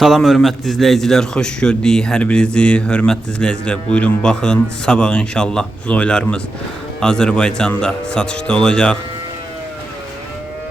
Salam hörmətli izləyicilər, xoş gördük hər birinizi. Hörmətli izləyicilər, buyurun baxın. Sabah inşallah buzoylarımız Azərbaycanda satışda olacaq.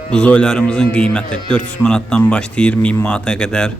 Buzoylarımızın qiyməti 400 manatdan başlayır 1000 manata qədər.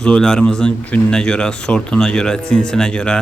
Buzoylarımızın gününə görə, sortuna görə, cinsinə görə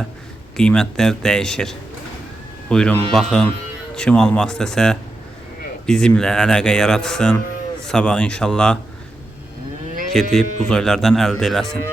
qiymətlər dəyişir. Buyurun baxın. Kim almaq istəsə bizimlə əlaqə yaratsın. Sabah inşallah gedib buzoylardan əldə eləsin.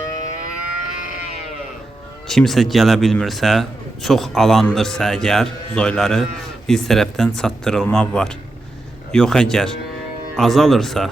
Kimsə gələ bilmirsə, çox alandırsa əgər buzoyları biz tərəfdən çatdırılma var. Yox əgər azalırsa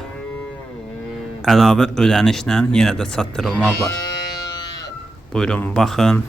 əlavə ödənişlə yenə də çatdırılma var. Buyurun baxın,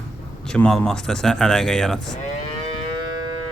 kim almaq istəsə əlaqə yaratsın.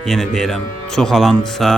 Yenə deyirəm, çox alandısa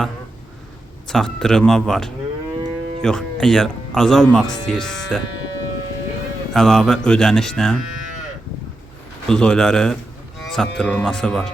çatdırılma var. Yox, əgər azalmaq istəyirsinizsə, əlavə ödənişlə buzoyları çatdırılması var.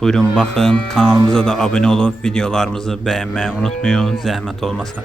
Buyurun baxın, kanalımıza da abunə olub videolarımızı bəyənməyi unutmayın, zəhmət olmasa.